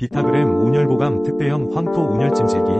비타그램 온열보감 특대형 황토 온열찜질기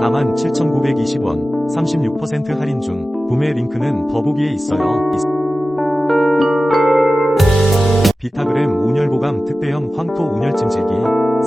47,920원 36% 할인 중 구매 링크는 더보기에 있어요. 비타그램 온열보감 특대형 황토 온열찜질기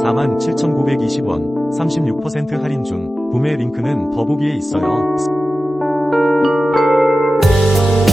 47,920원 36% 할인 중 구매 링크는 더보기에 있어요.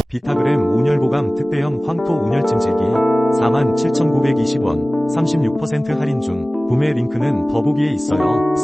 비타그램 온열보감 특대형 황토 온열찜질기 47,920원 36% 할인 중 구매 링크는 더보기에 있어요.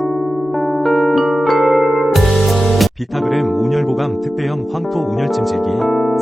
비타그램 온열보감 특대형 황토 온열 찜질기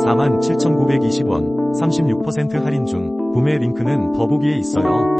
47,920원 36% 할인 중 구매 링크는 더보기에 있어요.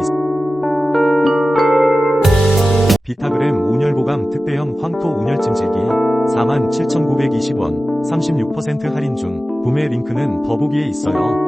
비타그램 온열보감 특대형 황토 온열 찜질기 47,920원 36% 할인 중 구매 링크는 더보기에 있어요.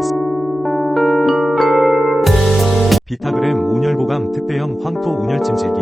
비타그램 온열보감 특대형 황토 온열 찜질기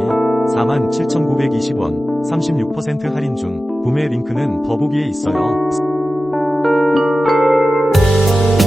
47,920원 36% 할인 중 구매 링크는 더보기에 있어요.